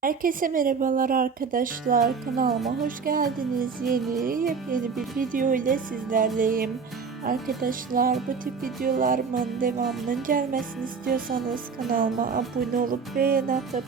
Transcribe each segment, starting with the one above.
Herkese merhabalar arkadaşlar. Kanalıma hoş geldiniz. Yeni yepyeni bir video ile sizlerleyim. Arkadaşlar bu tip videolarımın devamının gelmesini istiyorsanız kanalıma abone olup beğeni atıp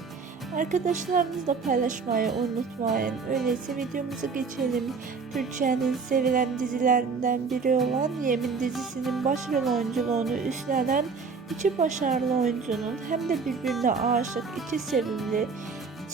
arkadaşlarınızla paylaşmayı unutmayın. Öyleyse videomuza geçelim. Türkçenin sevilen dizilerinden biri olan Yemin dizisinin başrol oyunculuğunu üstlenen iki başarılı oyuncunun hem de birbirine aşık, iki sevimli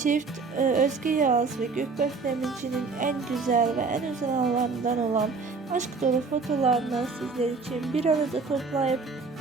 Çift e, Özge Yağız ve Gökberk Demirci'nin en güzel ve en özel anlarından olan aşk dolu fotolarını sizler için bir arada toplayıp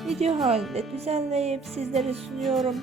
video halinde düzenleyip sizlere sunuyorum.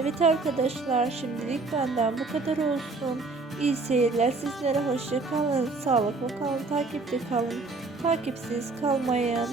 Evet arkadaşlar şimdilik benden bu kadar olsun. İyi seyirler sizlere hoşça kalın, sağlıklı kalın, takipte kalın, takipsiz kalmayın.